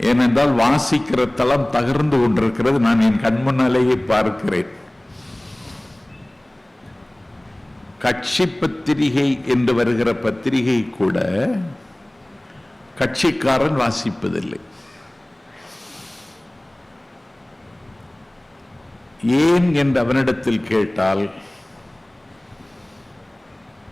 ஏனென்றால் வாசிக்கிற தளம் தகர்ந்து கொண்டிருக்கிறது. நான் என் கண்முன்னாலேயே பார்க்கிறேன். கட்சி பத்திரிகை என்று வருகிற பத்திரிகை கூட கட்சிக்காரன் வாசிப்பதில்லை. ஏன் என்று அவனிடத்தில் கேட்டால்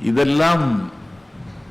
இதெல்லாம்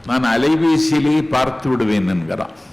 நான் அலைபேசியிலேயே பார்த்து விடுவேன் என்கிறான்.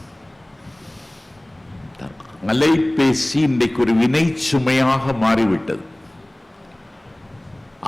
அலைபேசி இன்றைக்கு ஒரு வினை சுமையாக மாறிவிட்டது.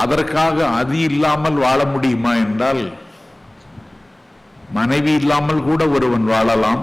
அதற்காக அது இல்லாமல் வாழ முடியுமா என்றால் மனைவி இல்லாமல் கூட ஒருவன் வாழலாம்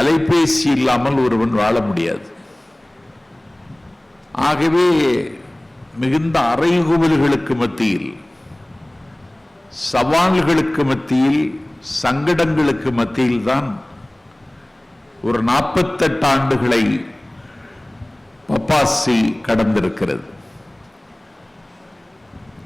அலைபேசி இல்லாமல் ஒருவன் வாழ முடியாது. ஆகவே மிகுந்த அறையுகுவல்களுக்கு மத்தியில் சவால்களுக்கு மத்தியில் சங்கடங்களுக்கு மத்தியில் தான் ஒரு நாற்பத்தெட்டு ஆண்டுகளை பப்பாசி கடந்திருக்கிறது.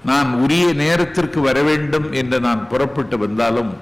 நான் உரிய நேரத்திற்கு வர வேண்டும் என்று நான் புறப்பட்டு வந்தாலும்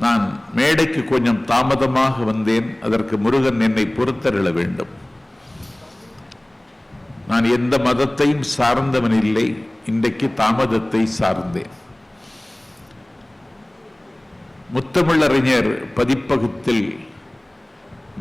நான் மேடைக்கு கொஞ்சம் தாமதமாக வந்தேன். அதற்கு முருகன் என்னை பொறுத்தருள வேண்டும். நான் எந்த மதத்தையும் சார்ந்தவன் இல்லை. இன்றைக்கு தாமதத்தை சார்ந்தேன். முத்தமிழறிஞர் பதிப்பகத்தில்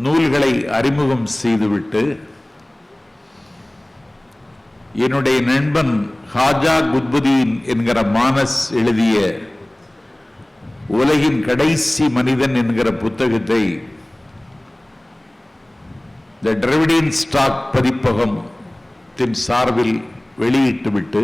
நூல்களை அறிமுகம் செய்துவிட்டு என்னுடைய நண்பன் ஹாஜா குத்புதீன் என்கிற மானஸ் எழுதிய உலகின் கடைசி மனிதன் என்கிற புத்தகத்தை த டிரவிடியன் ஸ்டாக் பதிப்பகம் தின் சார்பில் வெளியிட்டுவிட்டு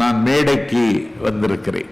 நான் மேடைக்கு வந்திருக்கிறேன்.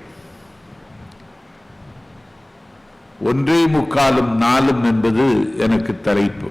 ஒன்றே முக்காலும் நாலும் என்பது எனக்கு தலைப்பு.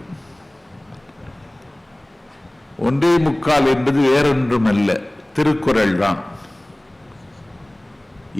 ஒன்றே முக்கால் என்பது வேறொன்றும் அல்ல திருக்குறள் தான்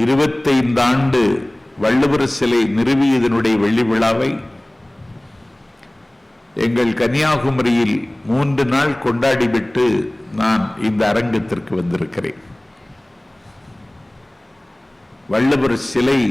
இருபத்தைந்து ஆண்டு வள்ளுவர் சிலை நிறுவியதனுடைய வெள்ளி விழாவை எங்கள் கன்னியாகுமரியில் மூன்று நாள் கொண்டாடிவிட்டு நான் இந்த அரங்கத்திற்கு வந்திருக்கிறேன். வள்ளுவர் சிலை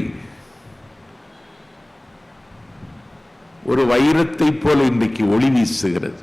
ஒரு வைரத்தை போல இன்றைக்கு ஒளி வீசுகிறது.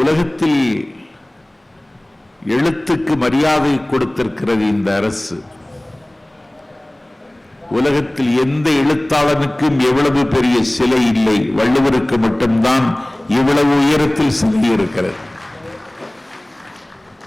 உலகத்தில் எழுத்துக்கு மரியாதை கொடுத்திருக்கிறது இந்த அரசு. உலகத்தில் எந்த எழுத்தாளனுக்கும் எவ்வளவு பெரிய சிலை இல்லை வள்ளுவருக்கு மட்டும்தான் இவ்வளவு உயரத்தில் சிலை இருக்கிறது.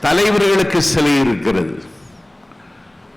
தலைவர்களுக்கு சிலை இருக்கிறது.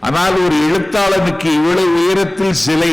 ஆனால் ஒரு எழுத்தாளனுக்கு இவ்வளவு உயரத்தில் சிலை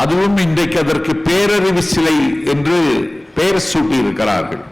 அதுவும் இன்றைக்கு அதற்கு பேரறிவு சிலை என்று பெயர் சூட்டியிருக்கிறார்கள்.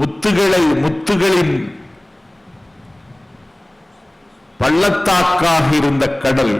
முத்துகளை முத்துகளின் பள்ளத்தாக்காக இருந்த கடல்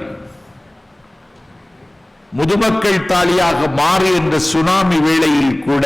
முதுமக்கள் தாலியாக மாறு என்ற சுனாமி வேளையில் கூட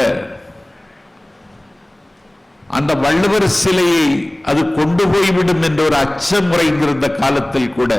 அந்த வள்ளுவர் சிலையை அது கொண்டு போய்விடும் என்ற ஒரு அச்சம் உறைந்திருந்த காலத்தில் கூட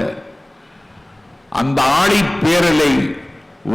அந்த ஆழி பேரலை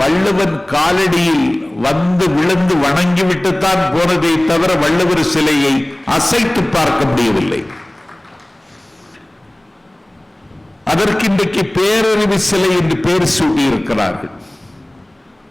வள்ளுவன் காலடியில் வந்து விழுந்து வணங்கிவிட்டுத்தான் போனதை தவிர வள்ளுவர் சிலையை அசைத்து பார்க்க முடியவில்லை. அதற்கு இன்றைக்கு பேரறிவு சிலை என்று பெயர் சூட்டியிருக்கிறார்கள்.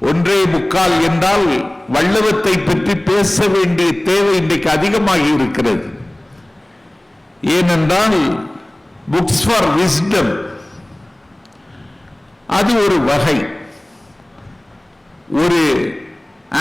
ஒன்றே முக்கால் என்றால் வள்ளுவத்தை பற்றி பேச வேண்டிய தேவை இன்றைக்கு அதிகமாகி இருக்கிறது. ஏனென்றால் புக்ஸ் ஃபார் விஸ்டம் அது ஒரு வகை. ஒரு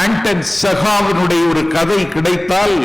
ஆண்டன் சகாவினுடைய ஒரு கதை கிடைத்தால்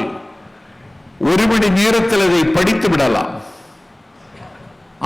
ஒரு மணி நேரத்தில் அதை படித்து விடலாம்.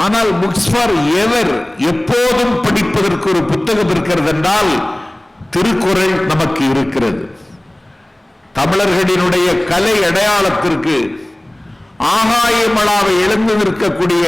ஆனால் புக்ஸ் ஃபார் எவர் எப்போதும் படிப்பதற்கு ஒரு புத்தகம் இருக்கிறது என்றால் திருக்குறள் நமக்கு இருக்கிறது. தமிழர்களினுடைய கலை அடையாளத்திற்கு ஆகாயமளாவை எழுந்து நிற்கக்கூடிய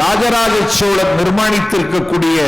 ராஜராஜ சோழன் நிர்மாணித்திருக்கக்கூடிய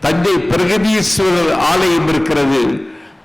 தஞ்சை பிரகதீஸ்வரர் ஆலயம் இருக்கிறது.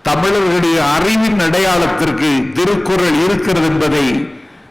தமிழர்களுடைய அறிவின் அடையாளத்திற்கு திருக்குறள் இருக்கிறது என்பதை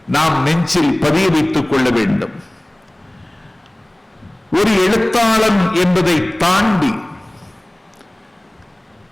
நாம் நெஞ்சில் பதிய வைத்துக் கொள்ள வேண்டும். ஒரு எழுத்தாளன் என்பதை தாண்டி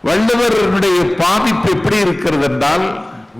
வள்ளுவருடைய பாதிப்பு எப்படி இருக்கிறது என்றால்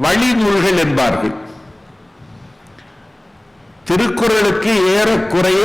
வழி நூல்கள் என்பார்கள். திருக்குறளுக்கு ஏறக்குறைய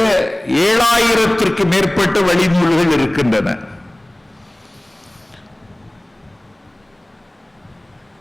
ஏழாயிரத்திற்கு மேற்பட்ட வழிநூல்கள் இருக்கின்றன.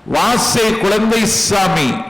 வாசை குழந்தைசாமி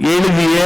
எழுதிய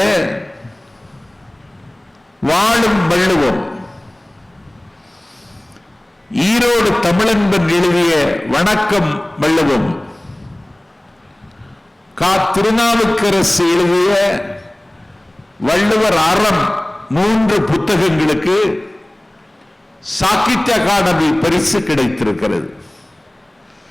வாழும் வள்ளுவம். ஈரோடு தமிழன்பன் எழுதிய வணக்கம் வள்ளுவம். திருநாவுக்கரசு எழுதிய வள்ளுவர் அறம் மூன்று புத்தகங்களுக்கு சாகித்ய அகாடமி பரிசு கிடைத்திருக்கிறது.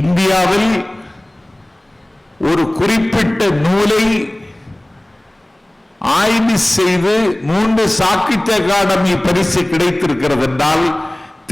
இந்தியாவில் ஒரு குறிப்பிட்ட நூலை ஆய்வு செய்து மூன்று சாகித்ய அகாடமி பரிசு கிடைத்திருக்கிறது என்றால்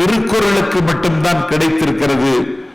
திருக்குறளுக்கு மட்டும்தான் கிடைத்திருக்கிறது.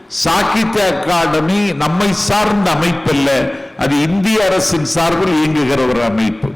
சாகித்ய அகாடமி நம்மை சார்ந்த அமைப்பல்ல. அது இந்திய அரசின் சார்பில் இயங்குகிற ஒரு அமைப்பு.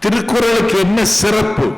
திருக்குறளுக்கு என்ன சிறப்பு?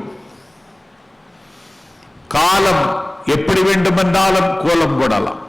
காலம் எப்படி வேண்டுமென்றாலும் கோலம் போடலாம்.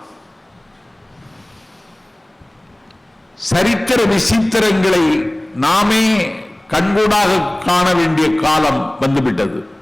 சரித்திர விசித்திரங்களை நாமே கண்கூடாக காண வேண்டிய காலம் வந்துவிட்டது.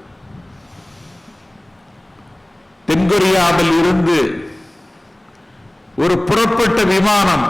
தென்கொரியாவில் இருந்து ஒரு புறப்பட்ட விமானம்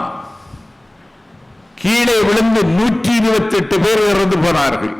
கீழே விழுந்து நூற்றி இருபத்தி எட்டு பேர் இறந்து போனார்கள்.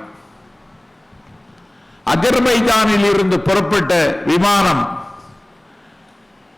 அஜர்பைஜானில் இருந்து புறப்பட்ட விமானம்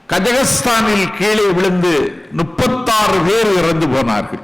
கஜகஸ்தானில் கீழே விழுந்து முப்பத்தாறு பேர் இறந்து போனார்கள்.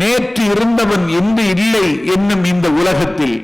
நேற்று இருந்தவன் இன்று இல்லை என்னும் இந்த உலகத்தில்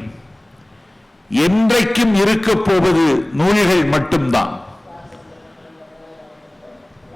என்றைக்கும் இருக்க போவது நூல்கள் மட்டும்தான்.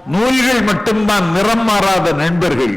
நூல்கள் மட்டும்தான் நிறம் மாறாத நண்பர்கள்.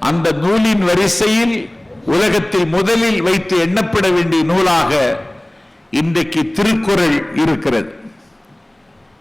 அந்த நூலின் வரிசையில் உலகத்தில் முதலில் வைத்து எண்ணப்பட வேண்டிய நூலாக இன்றைக்கு திருக்குறள் இருக்கிறது.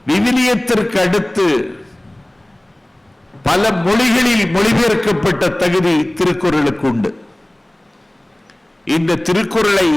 விவிலியத்திற்கு அடுத்து பல மொழிகளில் மொழிபெயர்க்கப்பட்ட தகுதி திருக்குறளுக்கு உண்டு. இந்த திருக்குறளை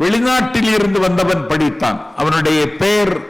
வெளிநாட்டில் இருந்து வந்தவன் படித்தான். அவனுடைய பெயர்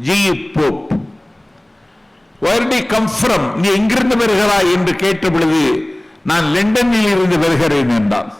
G. Pope. Where do you நீ எங்கிருந்து வருகிறாய் என்று கேட்ட பொழுது நான் லண்டனில் இருந்து வருகிறேன் என்றான்.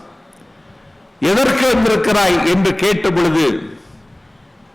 எதற்கு வந்திருக்கிறாய்? என்று கேட்ட பொழுது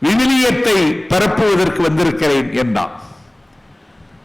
விவிலியத்தை பரப்புவதற்கு வந்திருக்கிறேன் என்றான்.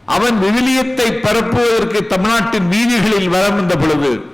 அவன் விவிலியத்தை பரப்புவதற்கு தமிழ்நாட்டின் வீதிகளில் வர வந்த பொழுது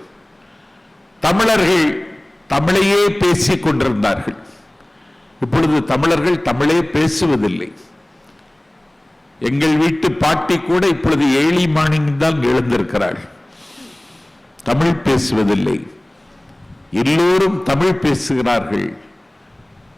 தமிழர்கள் தமிழையே பேசிக் கொண்டிருந்தார்கள். இப்பொழுது தமிழர்கள் தமிழே பேசுவதில்லை. எங்கள் வீட்டு பாட்டி கூட இப்பொழுது ஏழி மார்னிங் தான் எழுந்திருக்கிறாள் தமிழ் பேசுவதில்லை. எல்லோரும் தமிழ் பேசுகிறார்கள்.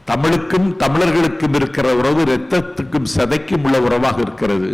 தமிழுக்கும் தமிழர்களுக்கும் இருக்கிற உறவு இரத்தத்துக்கும் சதைக்கும் உள்ள உறவாக இருக்கிறது.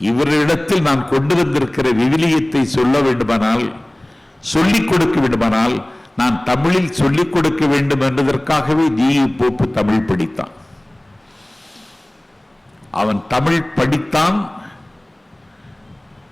இவரிடத்தில் நான் கொண்டு வந்திருக்கிற விவிலியத்தை சொல்ல வேண்டுமானால் சொல்லிக் கொடுக்க வேண்டுமானால் நான் தமிழில் சொல்லிக் கொடுக்க வேண்டும் என்பதற்காகவே ஜியு போப்பு தமிழ் படித்தான். அவன் தமிழ் படித்தான்.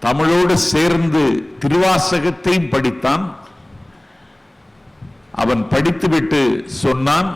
தமிழோடு சேர்ந்து திருவாசகத்தையும் படித்தான். அவன் படித்துவிட்டு சொன்னான்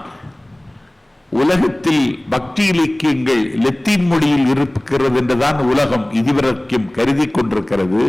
உலகத்தில் பக்தி இலக்கியங்கள் லத்தீன் மொழியில் இருக்கிறது என்றுதான் உலகம் இதுவரைக்கும் கருதி கொண்டிருக்கிறது.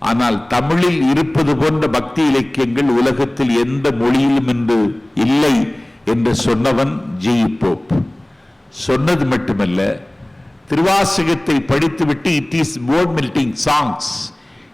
ஆனால் தமிழில் இருப்பது போன்ற பக்தி இலக்கியங்கள் உலகத்தில் எந்த மொழியிலும் என்று இல்லை என்று சொன்னவன் ஜி போப். சொன்னது மட்டுமல்ல திருவாசகத்தை படித்துவிட்டு it is port melting songs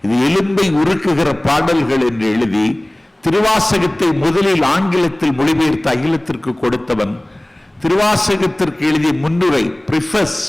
இது எலும்பை உருக்குகிற பாடல்கள் என்று எழுதி திருவாசகத்தை முதலில் ஆங்கிலத்தில் மொழிபெயர்த்து அகிலத்திற்கு கொடுத்தவன் திருவாசகத்திற்கு எழுதிய முன்னுரை பிரிஃபஸ்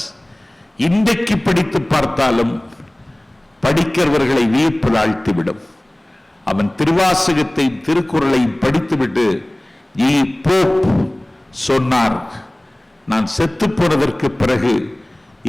இன்றைக்கு படித்து பார்த்தாலும் படிக்கிறவர்களை வியப்பில் ஆழ்த்திவிடும் அவன் திருவாசகத்தை திருக்குறளையும் படித்துவிட்டு ஈ போப் சொன்னார். நான் செத்து போனதற்கு பிறகு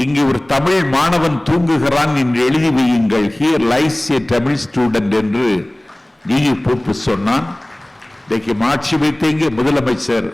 இங்கு ஒரு தமிழ் மாணவன் தூங்குகிறான் என்று எழுதி வையுங்கள். Here lies a Tamil student என்று ஜி போப்பு சொன்னான். இன்றைக்கு மாட்சி வைத்தேங்க முதலமைச்சர்.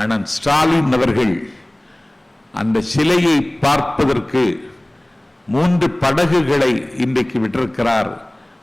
அண்ணன் ஸ்டாலின் அவர்கள் அந்த சிலையை பார்ப்பதற்கு மூன்று படகுகளை இன்றைக்கு விட்டிருக்கிறார்.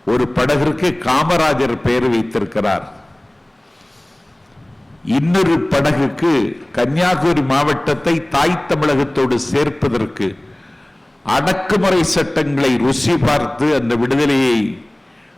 ஒரு படகிற்கு காமராஜர் பெயர் வைத்திருக்கிறார். இன்னொரு படகுக்கு கன்னியாகுமரி மாவட்டத்தை தாய் தமிழகத்தோடு சேர்ப்பதற்கு அடக்குமுறை சட்டங்களை ருசி பார்த்து அந்த விடுதலையை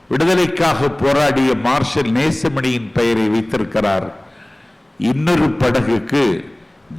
விடுதலைக்காக போராடிய மார்ஷல் நேசமணியின் பெயரை வைத்திருக்கிறார். இன்னொரு படகுக்கு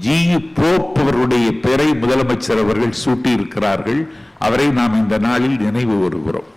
ஜி போப் அவருடைய பெயரை முதலமைச்சர் அவர்கள் சூட்டியிருக்கிறார்கள். அவரை நாம் இந்த நாளில் நினைவு வருகிறோம்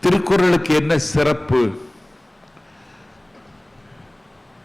திருக்குறளுக்கு என்ன சிறப்பு?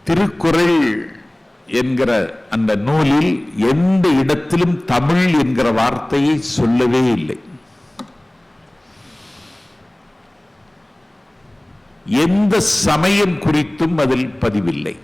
திருக்குறள் என்கிற அந்த நூலில் எந்த இடத்திலும் தமிழ் என்கிற வார்த்தையை சொல்லவே இல்லை. எந்த சமயம் குறித்தும் அதில் பதிவில்லை.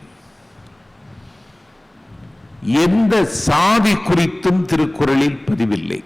எந்த சாதி குறித்தும் திருக்குறளில் பதிவில்லை.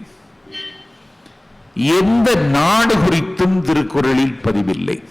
எந்த நாடு குறித்தும் திருக்குறளில் பதிவில்லை.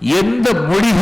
எந்த மொழி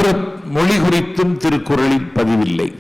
மொழி குறித்தும் திருக்குறளில் பதிவில்லை.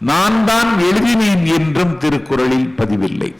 நான் தான் எழுதினேன் என்றும் திருக்குறளில் பதிவில்லை.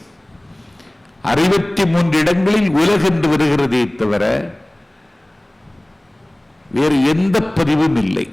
அறுபத்தி மூன்று இடங்களில் உலகென்று வருகிறதே தவிர வேறு எந்த பதிவும் இல்லை.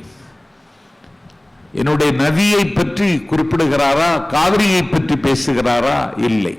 என்னுடைய நதியை பற்றி குறிப்பிடுகிறாரா காவிரியை பற்றி பேசுகிறாரா? இல்லை.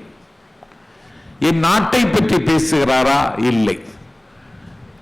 என் நாட்டை பற்றி பேசுகிறாரா? இல்லை.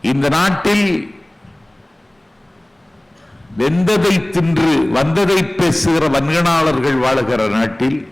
இந்த நாட்டில் வெந்ததை தின்று வந்ததை பேசுகிற வன்கணாளர்கள் வாழுகிற நாட்டில்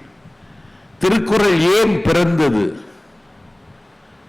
திருக்குறள் ஏன் பிறந்தது?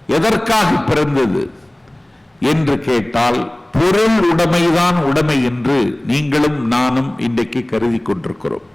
எதற்காக பிறந்தது? என்று கேட்டால் பொருள் உடைமைதான் உடைமை என்று நீங்களும் நானும் இன்றைக்கு கருதி கொண்டிருக்கிறோம்.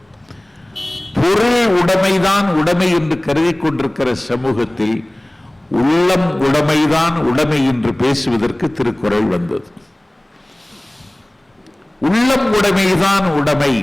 பொருள் உடைமைதான் உடைமை என்று கருதி கொண்டிருக்கிற சமூகத்தில் உள்ளம் உடைமைதான் உடைமை என்று பேசுவதற்கு திருக்குறள் வந்தது. உள்ளம் உடைமைதான் உடைமை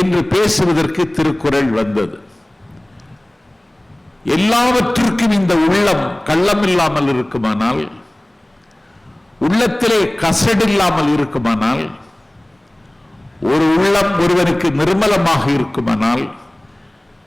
என்று பேசுவதற்கு திருக்குறள் வந்தது. எல்லாவற்றிற்கும் இந்த உள்ளம் கள்ளம் இல்லாமல் இருக்குமானால் உள்ளத்திலே கசடில்லாமல் இருக்குமானால் ஒரு உள்ளம் ஒருவனுக்கு நிர்மலமாக இருக்குமானால்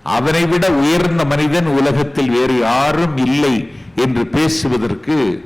அவனை விட உயர்ந்த மனிதன் உலகத்தில் வேறு யாரும் இல்லை என்று பேசுவதற்கு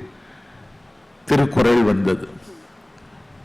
திருக்குறள் வந்தது.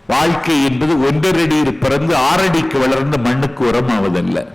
வாழ்க்கை என்பது ஒன்றரடியில் பிறந்து ஆறடிக்கு வளர்ந்து மண்ணுக்கு உரமாவதல்ல.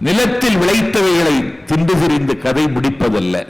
நிலத்தில் விளைத்தவைகளை தின்று திரிந்து கதை முடிப்பதல்ல.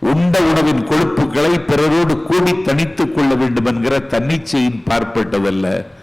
உண்ட உணவின் கொழுப்புகளை பிறரோடு கூடி தனித்துக் கொள்ள வேண்டும் என்கிற தன்னிச்சையின் பார்ப்பட்டதல்ல.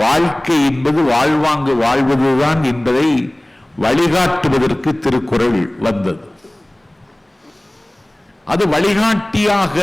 வாழ்க்கை என்பது வாழ்வாங்கு வாழ்வதுதான் என்பதை வழிகாட்டுவதற்கு திருக்குறள் வந்தது. அது வழிகாட்டியாக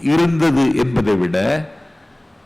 இருந்தது என்பதை விட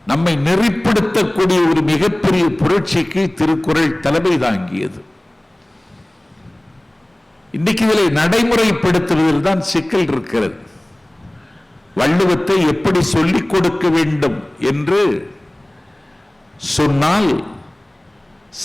நம்மை நெறிப்படுத்தக்கூடிய ஒரு மிகப்பெரிய புரட்சிக்கு திருக்குறள் தலைமை தாங்கியது. இன்னைக்கு இதில் நடைமுறைப்படுத்துவதில் தான் சிக்கல் இருக்கிறது. வள்ளுவத்தை எப்படி சொல்லிக் கொடுக்க வேண்டும் என்று சொன்னால்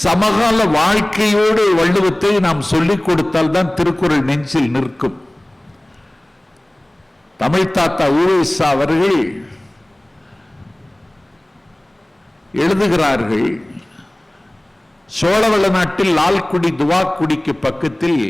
சமகால வாழ்க்கையோடு வள்ளுவத்தை நாம் சொல்லிக் கொடுத்தால் தான் திருக்குறள் நெஞ்சில் நிற்கும். தமிழ் தாத்தா ஊவேசா அவர்கள் எழுதுகிறார்கள் சோழவள நாட்டில் லால்குடி துவாக்குடிக்கு பக்கத்தில்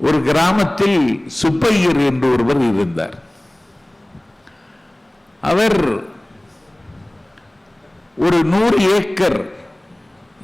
ஒரு கிராமத்தில் சுப்பையர் என்று ஒருவர் இருந்தார். அவர் ஒரு நூறு ஏக்கர்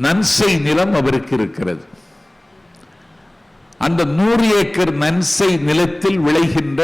நன்சை நிலம் அவருக்கு இருக்கிறது. அந்த நூறு ஏக்கர் நன்சை நிலத்தில் விளைகின்ற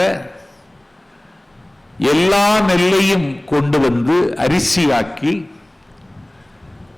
எல்லா நெல்லையும் கொண்டு வந்து அரிசியாக்கி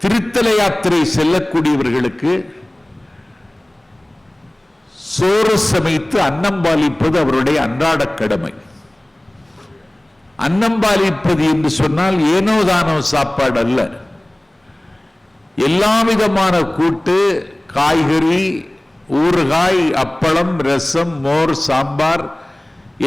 திருத்தல யாத்திரை செல்லக்கூடியவர்களுக்கு சோறு சமைத்து அன்னம் பாலிப்பது அவருடைய அன்றாட கடமை. அன்னம்பாலிப்பது என்று சொன்னால் ஏனோதானோ சாப்பாடு அல்ல. எல்லா விதமான கூட்டு காய்கறி ஊறுகாய் அப்பளம் ரசம் மோர் சாம்பார்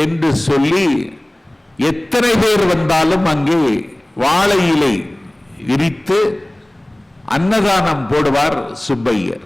என்று சொல்லி எத்தனை பேர் வந்தாலும் அங்கே வாழை இலை விரித்து அன்னதானம் போடுவார் சுப்பையர்.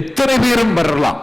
எத்தனை பேரும் வரலாம்.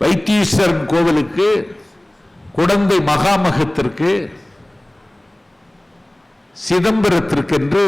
வைத்தீஸ்வரன் கோவிலுக்கு குடந்தை மகாமகத்திற்கு சிதம்பரத்திற்கென்று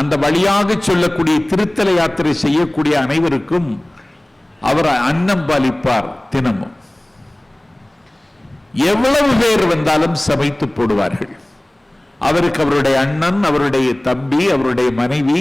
அந்த வழியாக சொல்லக்கூடிய திருத்தல யாத்திரை செய்யக்கூடிய அனைவருக்கும் அவர் அன்னம் பாலிப்பார் தினமும். எவ்வளவு பேர் வந்தாலும் சமைத்து போடுவார்கள். அவருக்கு அவருடைய அண்ணன் அவருடைய தம்பி அவருடைய மனைவி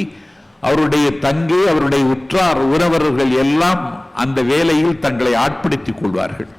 அவருடைய தங்கை அவருடைய உற்றார் உறவர்கள் எல்லாம் அந்த வேலையில் தங்களை ஆட்படுத்திக் கொள்வார்கள்.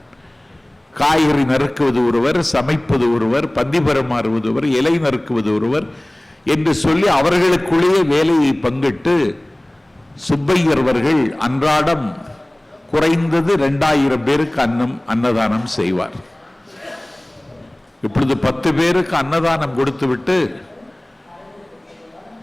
காய்கறி நறுக்குவது ஒருவர் சமைப்பது ஒருவர் பந்தி பரிமாறுவது ஒருவர் இலை நறுக்குவது ஒருவர் என்று சொல்லி அவர்களுக்குள்ளேயே வேலையை பங்கிட்டு சுப்பையர் அவர்கள் அன்றாடம் குறைந்தது ரெண்டாயிரம் பேருக்கு அன்னம் அன்னதானம் செய்வார். இப்பொழுது பத்து பேருக்கு அன்னதானம் கொடுத்துவிட்டு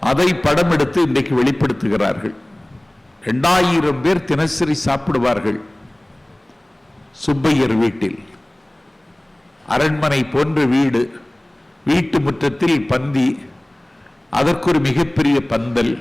அதை படம் எடுத்து இன்றைக்கு வெளிப்படுத்துகிறார்கள். ரெண்டாயிரம் பேர் தினசரி சாப்பிடுவார்கள் சுப்பையர் வீட்டில். அரண்மனை போன்ற வீடு வீட்டு முற்றத்தில் பந்தி அதற்கு ஒரு மிகப்பெரிய பந்தல்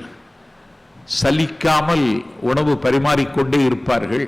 சலிக்காமல் உணவு பரிமாறிக்கொண்டே இருப்பார்கள்.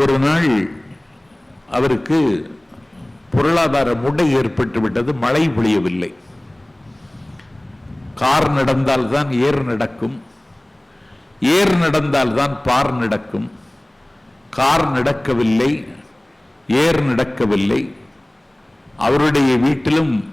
ஒரு நாள் அவருக்கு பொருளாதார முடை ஏற்பட்டு விட்டது மழை பொழியவில்லை. கார் நடந்தால்தான் ஏர் நடக்கும் ஏர் நடந்தால்தான் பார் நடக்கும் கார் நடக்கவில்லை. ஏர் நடக்கவில்லை. அவருடைய வீட்டிலும்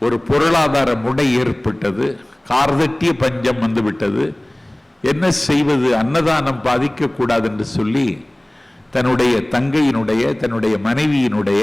ஒரு பொருளாதார முடை ஏற்பட்டது. கார்தட்டிய பஞ்சம் வந்துவிட்டது. என்ன செய்வது? அன்னதானம் பாதிக்கக்கூடாது என்று சொல்லி தன்னுடைய தங்கையினுடைய தன்னுடைய மனைவியினுடைய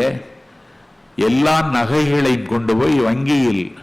எல்லா நகைகளையும் கொண்டு போய் வங்கியில்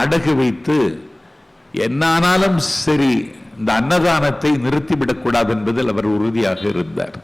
அடகு வைத்து என்னானாலும் சரி இந்த அன்னதானத்தை நிறுத்திவிடக்கூடாது என்பதில் அவர் உறுதியாக இருந்தார்.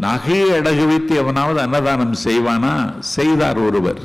நகையை அடகு வைத்து எவனாவது அன்னதானம் செய்வானா? செய்தார் ஒருவர்.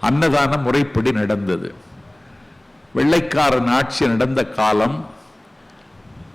அன்னதானம் முறைப்படி நடந்தது. வெள்ளைக்காரன் ஆட்சி நடந்த காலம்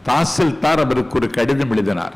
தாசில்தார் அவருக்கு ஒரு கடிதம் எழுதினார்.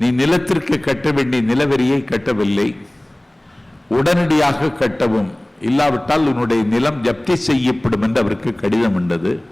நீ நிலத்திற்கு கட்ட வேண்டிய நிலவரியை கட்டவில்லை. உடனடியாக கட்டவும். இல்லாவிட்டால் உன்னுடைய நிலம் ஜப்தி செய்யப்படும் என்று அவருக்கு கடிதம் உண்டது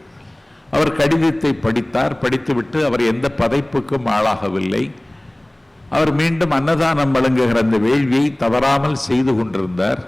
அவர் கடிதத்தை படித்தார். படித்துவிட்டு அவர் எந்த பதைப்புக்கும் ஆளாகவில்லை. அவர் மீண்டும் அன்னதானம் வழங்குகிற அந்த வேள்வியை தவறாமல் செய்து கொண்டிருந்தார்.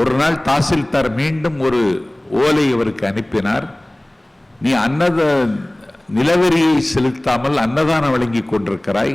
ஒரு நாள் தாசில்தார் மீண்டும் ஒரு ஓலை அவருக்கு அனுப்பினார். நீ அன்னத நிலவரியை செலுத்தாமல் அன்னதானம் வழங்கி கொண்டிருக்கிறாய்.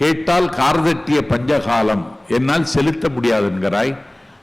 கேட்டால் கார்தட்டிய பஞ்சகாலம் என்னால் செலுத்த முடியாது என்கிறாய்.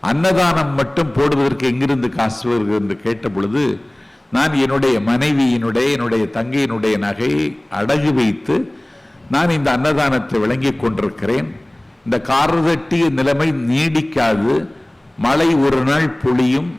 அன்னதானம் மட்டும் போடுவதற்கு எங்கிருந்து காசு வருகிறது என்று கேட்ட பொழுது நான் என்னுடைய மனைவியினுடைய என்னுடைய தங்கையினுடைய நகையை அடகு வைத்து நான் இந்த அன்னதானத்தை விளங்கிக் கொண்டிருக்கிறேன். இந்த கார்தட்டிய நிலைமை நீடிக்காது. மழை ஒரு நாள் பொழியும்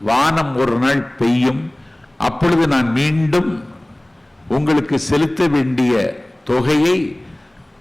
வானம் ஒரு நாள் பெய்யும். அப்பொழுது நான் மீண்டும் உங்களுக்கு செலுத்த வேண்டிய தொகையை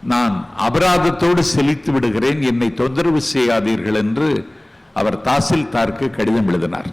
நான் அபராதத்தோடு செலுத்தி விடுகிறேன். என்னை தொந்தரவு செய்யாதீர்கள் என்று அவர் தாசில்தாருக்கு கடிதம் எழுதினார்.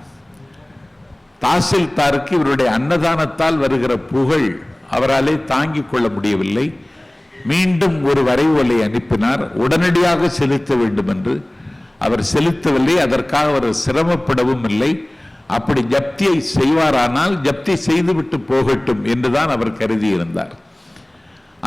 தாசில்தாருக்கு இவருடைய அன்னதானத்தால் வருகிற புகழ் அவராலே தாங்கிக் கொள்ள முடியவில்லை. மீண்டும் ஒரு வரைவோலை அனுப்பினார். உடனடியாக செலுத்த வேண்டும் என்று அவர் செலுத்தவில்லை அதற்காக அவர் சிரமப்படவும் இல்லை. அப்படி ஜப்தியை செய்வாரானால் ஜப்தி செய்துவிட்டு போகட்டும் என்றுதான் அவர் கருதி இருந்தார்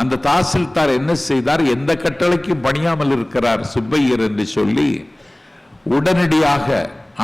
அந்த தாசில்தார் என்ன செய்தார்? எந்த கட்டளைக்கும் பணியாமல் இருக்கிறார் சுப்பையர் என்று சொல்லி உடனடியாக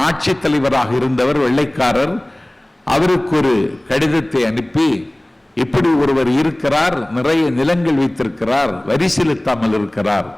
ஆட்சி தலைவராக இருந்தவர் வெள்ளைக்காரர் அவருக்கு ஒரு கடிதத்தை அனுப்பி இப்படி ஒருவர் இருக்கிறார் நிறைய நிலங்கள் வைத்திருக்கிறார் வரி செலுத்தாமல் இருக்கிறார்.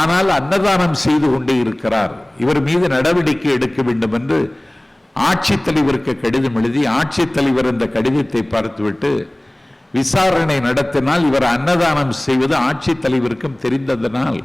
ஆனால் அன்னதானம் செய்து கொண்டே இருக்கிறார். இவர் மீது நடவடிக்கை எடுக்க வேண்டும் என்று ஆட்சித்தலைவருக்கு கடிதம் எழுதி ஆட்சித்தலைவர் இந்த கடிதத்தை பார்த்துவிட்டு விசாரணை நடத்தினால் இவர் அன்னதானம் செய்வது ஆட்சித்தலைவருக்கும் தெரிந்ததனால்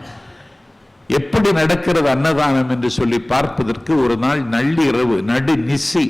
எப்படி நடக்கிறது அன்னதானம் என்று சொல்லி பார்ப்பதற்கு ஒரு நாள் நள்ளிரவு நடு நிசி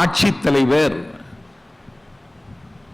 ஆட்சித்தலைவர்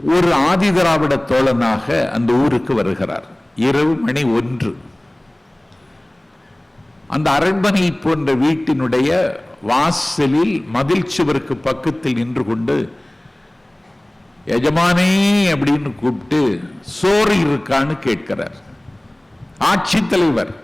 ஒரு ஆதி திராவிட தோழனாக அந்த ஊருக்கு வருகிறார். இரவு மணி ஒன்று. அந்த அரண்மனை போன்ற வீட்டினுடைய வாசலில் மதில் சுவருக்கு பக்கத்தில் நின்று கொண்டு எஜமானே அப்படின்னு கூப்பிட்டு சோறு இருக்கான்னு கேட்கிறார். ஆட்சி தலைவர்.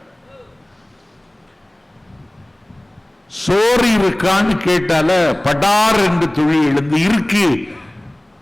சோறு இருக்கான்னு கேட்டால படார் என்று துழி எழுந்து இருக்கு.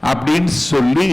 அப்படின்னு சொல்லி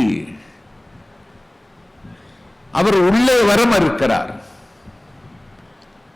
அவர் உள்ளே வர மறுக்கிறார்.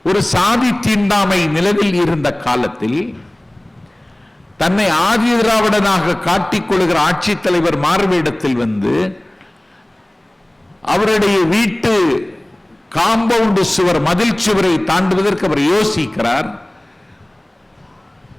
ஒரு சாதி தீண்டாமை நிலவில் இருந்த காலத்தில் தன்னை ஆதி திராவிடனாக காட்டிக்கொள்கிற ஆட்சித் தலைவர் மாறுவேடத்தில் வந்து அவருடைய வீட்டு காம்பவுண்டு சுவர் மதில் சுவரை தாண்டுவதற்கு அவர் யோசிக்கிறார்.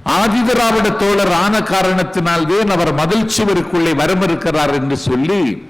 ஆதிதராவிட தோழர் ஆன காரணத்தினால்தான் அவர் மதில் சுவருக்குள்ளே வரமிருக்கிறார் என்று சொல்லி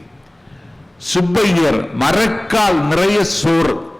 சுப்பையர் மரக்கால் நிறைய சோறு.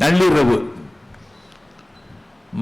நள்ளிரவு.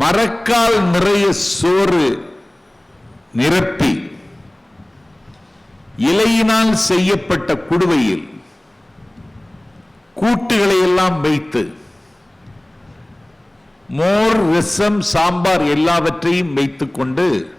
மரக்கால் நிறைய சோறு நிரப்பி இலையினால் செய்யப்பட்ட குடுவையில் கூட்டுகளை எல்லாம் வைத்து மோர் ரசம் சாம்பார் எல்லாவற்றையும் வைத்துக் கொண்டு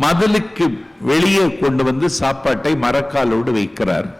மதிலுக்கு வெளியே கொண்டு வந்து சாப்பாட்டை மரக்காலோடு வைக்கிறார்.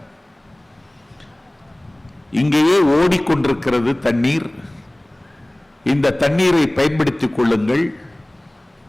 இங்கேயே ஓடிக்கொண்டிருக்கிறது தண்ணீர். இந்த தண்ணீரை பயன்படுத்திக் கொள்ளுங்கள்.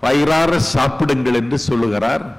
வயிறார சாப்பிடுங்கள் என்று சொல்லுகிறார்.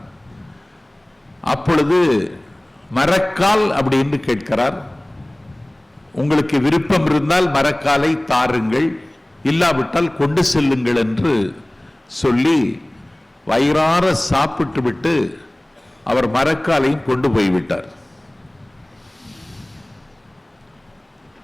அப்பொழுது மரக்கால் அப்படி என்று கேட்கிறார். உங்களுக்கு விருப்பம் இருந்தால் மரக்காலை தாருங்கள். இல்லாவிட்டால் கொண்டு செல்லுங்கள் என்று சொல்லி வயிறார சாப்பிட்டு விட்டு அவர் மரக்காலையும் கொண்டு போய்விட்டார்.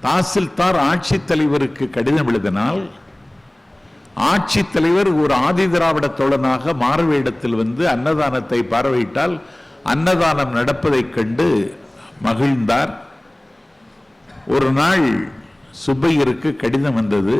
தாசில்தார் ஆட்சித்தலைவருக்கு கடிதம் எழுதினால் ஆட்சித்தலைவர் ஒரு ஆதி திராவிட தோழனாக மாறுவேடத்தில் வந்து அன்னதானத்தை பார்வையிட்டால் அன்னதானம் நடப்பதைக் கண்டு மகிழ்ந்தார். ஒரு நாள் சுப்பையருக்கு கடிதம் வந்தது.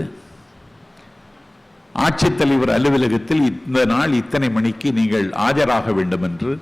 ஆட்சித்தலைவர் அலுவலகத்தில் இந்த நாள் இத்தனை மணிக்கு நீங்கள் ஆஜராக வேண்டும் என்று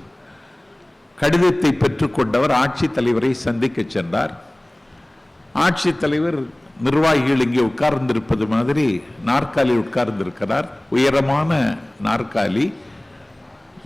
கடிதத்தை பெற்றுக்கொண்டவர் ஆட்சித்தலைவரை சந்திக்க சென்றார். ஆட்சித்தலைவர் நிர்வாகிகள் இங்கே உட்கார்ந்திருப்பது மாதிரி நாற்காலி உட்கார்ந்திருக்கிறார். உயரமான நாற்காலி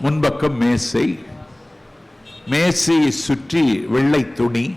முன்பக்கம் மேசை மேசையை சுற்றி வெள்ளை துணி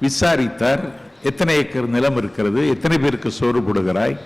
விசாரித்தார். எத்தனை ஏக்கர் நிலம் இருக்கிறது? எத்தனை பேருக்கு சோறு போடுகிறாய்?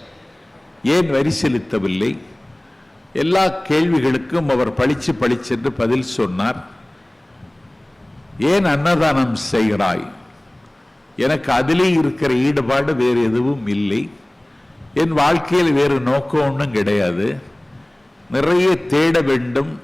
ஏன் வரி செலுத்தவில்லை? எல்லா கேள்விகளுக்கும் அவர் பளிச்சு பளிச்சென்று பதில் சொன்னார். ஏன் அன்னதானம் செய்கிறாய்? எனக்கு அதிலே இருக்கிற ஈடுபாடு வேறு எதுவும் இல்லை. என் வாழ்க்கையில் வேறு நோக்கம் ஒன்றும் கிடையாது. நிறைய தேட வேண்டும்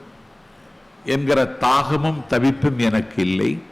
என்கிற தாகமும் தவிப்பும் எனக்கு இல்லை.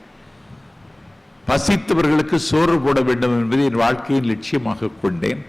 பசித்தவர்களுக்கு சோறு போட வேண்டும் என்பது என் வாழ்க்கையின் லட்சியமாக கொண்டேன்.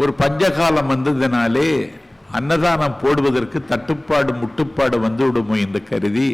ஒரு பஞ்சகாலம் வந்ததினாலே அன்னதானம் போடுவதற்கு தட்டுப்பாடு முட்டுப்பாடு வந்துவிடுமோ என்று கருதி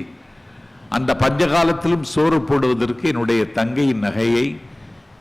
அந்த பஞ்சகாலத்திலும் சோறு போடுவதற்கு என்னுடைய தங்கையின் நகையை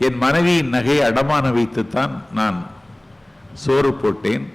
என் மனைவியின் நகையை அடமான வைத்துத்தான் நான் சோறு போட்டேன்.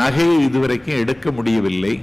நகையை இதுவரைக்கும் எடுக்க முடியவில்லை.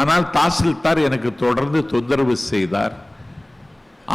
ஆனால் தாசில்தார் எனக்கு தொடர்ந்து தொந்தரவு செய்தார்.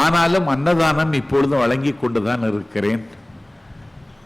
ஆனாலும் அன்னதானம் இப்பொழுது வழங்கி கொண்டுதான் இருக்கிறேன்.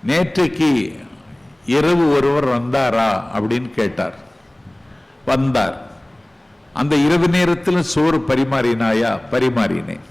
நேற்றைக்கு இரவு ஒருவர் வந்தாரா அப்படின்னு கேட்டார். வந்தார். அந்த இரவு நேரத்தில் சோறு பரிமாறினாயா? பரிமாறினேன்.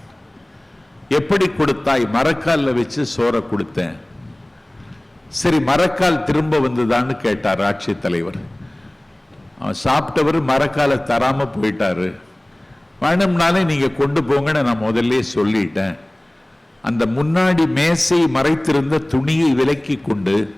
எப்படி கொடுத்தாய்? மரக்கால்ல வச்சு சோறை கொடுத்தேன். சரி மரக்கால் திரும்ப வந்ததான்னு கேட்டார் ஆட்சி தலைவர். அவன் சாப்பிட்டவர் மரக்காலை தராம போயிட்டாரு. வேணும்னாலே நீங்க கொண்டு போங்கன்னு நான் முதல்ல சொல்லிட்டேன். அந்த முன்னாடி மேசை மறைத்திருந்த துணியை விலக்கி கொண்டு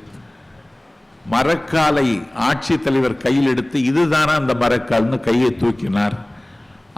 மரக்காலை ஆட்சித்தலைவர் கையில் எடுத்து இதுதானா அந்த மரக்கால்னு கையை தூக்கினார்?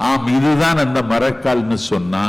ஆம் இதுதான் அந்த மரக்கால்னு சொன்னா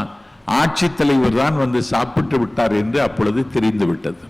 ஆட்சித்தலைவர் தான் வந்து சாப்பிட்டு விட்டார் என்று அப்பொழுது தெரிந்து விட்டது.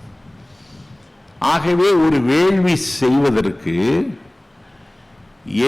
ஆகவே ஒரு வேள்வி செய்வதற்கு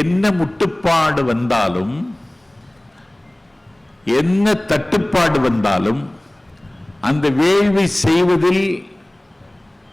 என்ன முட்டுப்பாடு வந்தாலும் என்ன தட்டுப்பாடு வந்தாலும் அந்த வேள்வி செய்வதில்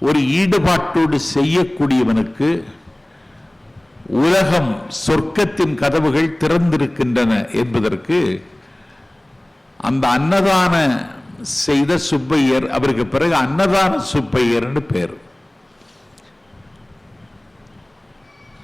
ஒரு ஈடுபாட்டோடு செய்யக்கூடியவனுக்கு உலகம் சொர்க்கத்தின் கதவுகள் திறந்திருக்கின்றன என்பதற்கு அந்த அன்னதான செய்த சுப்பையர் அவருக்கு பிறகு அன்னதான சுப்பையர்னு பேர்.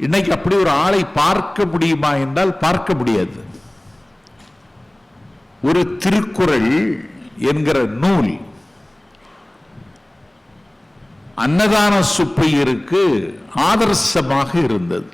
இன்னைக்கு அப்படி ஒரு ஆளை பார்க்க முடியுமா என்றால் பார்க்க முடியாது. ஒரு திருக்குறள் என்கிற நூல் அன்னதான சுப்பையருக்கு ஆதர்சமாக இருந்தது.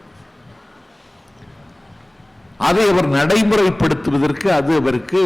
அதை அவர் நடைமுறைப்படுத்துவதற்கு அது அவருக்கு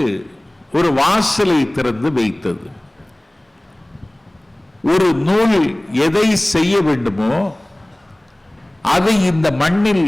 ஒரு வாசலை திறந்து வைத்தது. ஒரு நூல் எதை செய்ய வேண்டுமோ அதை இந்த மண்ணில்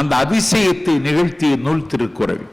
அந்த அதிசயத்தை நிகழ்த்திய நூல் திருக்குறள்.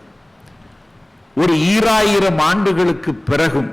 ஒரு ஈராயிரம் ஆண்டுகளுக்கு பிறகும்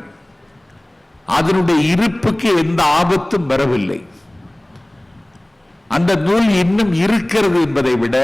அதனுடைய இருப்புக்கு எந்த ஆபத்தும் வரவில்லை. அந்த நூல் இன்னும் இருக்கிறது என்பதை விட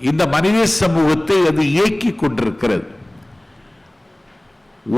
இந்த மனித சமூகத்தை அது இயக்கிக் கொண்டிருக்கிறது.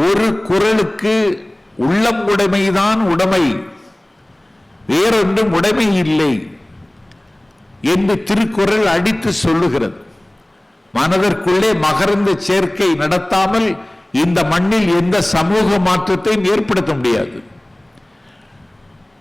ஒரு குரலுக்கு உள்ளம் உடைமைதான் உடைமை. வேறொன்றும் உடைமை இல்லை என்று திருக்குறள் அடித்து சொல்லுகிறது. மனதிற்குள்ளே மகரந்த சேர்க்கை நடத்தாமல் இந்த மண்ணில் எந்த சமூக மாற்றத்தையும் ஏற்படுத்த முடியாது.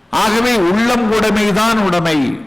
ஆகவே உள்ளம் உடைமைதான் உடைமை.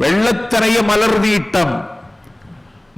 வெள்ளத்தனைய மலர் நீட்டம்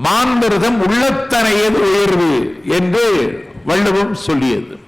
மான்மிருதம் உள்ளத்தனையது உயர்வு என்று வள்ளுவம் சொல்லியது.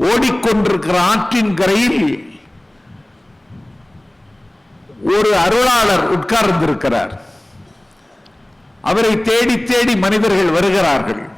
ஓடிக்கொண்டிருக்கிற ஆற்றின் கரையில் ஒரு அருளாளர் உட்கார்ந்திருக்கிறார். அவரை தேடி தேடி மனிதர்கள் வருகிறார்கள்.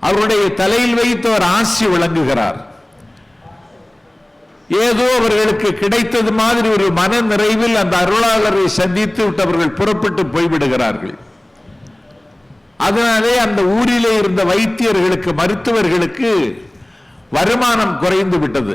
அவருடைய தலையில் வைத்து அவர் ஆசி விளங்குகிறார். ஏதோ அவர்களுக்கு கிடைத்தது மாதிரி ஒரு மன நிறைவில் அந்த அருளாளரை சந்தித்து விட்டு அவர்கள் புறப்பட்டு போய்விடுகிறார்கள். அதனாலே அந்த ஊரிலே இருந்த வைத்தியர்களுக்கு மருத்துவர்களுக்கு வருமானம் குறைந்து விட்டது.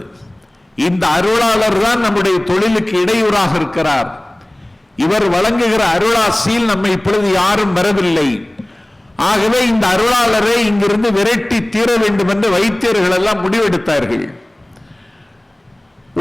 இந்த அருளாளர் தான் நம்முடைய தொழிலுக்கு இடையூறாக இருக்கிறார். இவர் வழங்குகிற அருளாசியில் நம்ம இப்பொழுது யாரும் வரவில்லை. ஆகவே இந்த அருளாளரை இங்கிருந்து விரட்டி தீர வேண்டும் என்று வைத்தியர்கள் எல்லாம் முடிவெடுத்தார்கள்.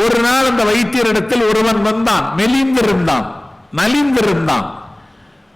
ஒரு நாள் அந்த வைத்தியரிடத்தில் ஒருவன் வந்தான் மெலிந்திருந்தான் நலிந்திருந்தான்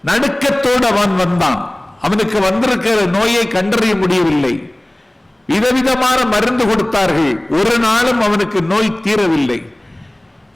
நடுக்கத்தோடு அவன் வந்தான். அவனுக்கு வந்திருக்கிற நோயை கண்டறிய முடியவில்லை. விதவிதமான மருந்து கொடுத்தார்கள். ஒரு நாளும் அவனுக்கு நோய் தீரவில்லை.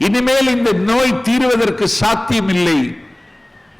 இனிமேல் இந்த நோய் தீருவதற்கு சாத்தியம் இல்லை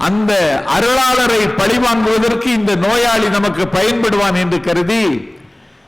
அந்த அருளாளரை பழிவாங்குவதற்கு இந்த நோயாளி நமக்கு பயன்படுவான் என்று கருதி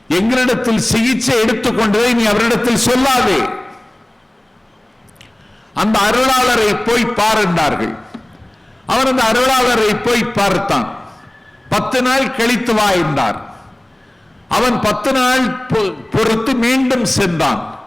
எங்களிடத்தில் சிகிச்சை எடுத்துக்கொண்டதை நீ அவரிடத்தில் சொல்லாதே. அந்த அருளாளரை போய் பாருண்டார்கள் அவன் அந்த அருளாளரை போய் பார்த்தான். பத்து நாள் கழித்து வா என்றார். அவன் பத்து நாள் பொ- பொறுத்து மீண்டும் சென்றான்.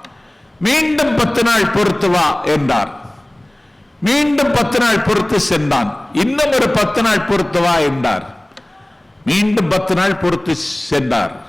மீண்டும் பத்து நாள் பொறுத்து வா என்றார். மீண்டும் பத்து நாள் பொறுத்து சென்றான். இன்னும் ஒரு பத்து நாள் பொறுத்து வா என்றார். மீண்டும் பத்து நாள் பொறுத்து சென்றார்.